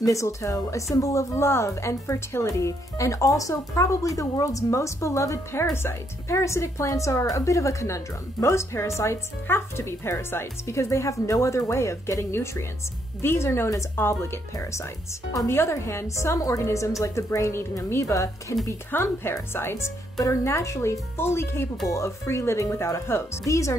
Mistletoe, a symbol of love and fertility, and also probably the world's most beloved parasite. Parasitic plants are a bit of a conundrum. Most parasites have to be parasites because they have no other way of getting nutrients. These are known as obligate parasites. On the other hand, some organisms like the brain-eating amoeba can become parasites, but are naturally fully capable of free living without a host. These are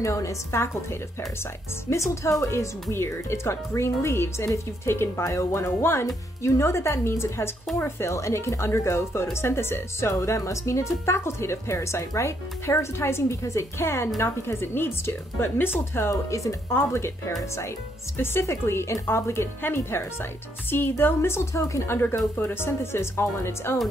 known as facultative parasites. Mistletoe is weird. It's got green leaves, and if you've taken Bio 101, you know that that means it has chlorophyll and it can undergo photosynthesis. So that must mean it's a facultative parasite, right? Parasitizing because it can, not because it needs to. But mistletoe is an obligate parasite, specifically an obligate hemiparasite. See, though mistletoe can undergo photosynthesis all on its own,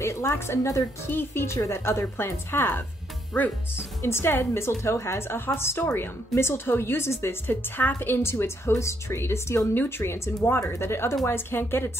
it lacks another key feature that other plants have roots. Instead, mistletoe has a haustorium. Mistletoe uses this to tap into its host tree to steal nutrients and water that it otherwise can't get itself.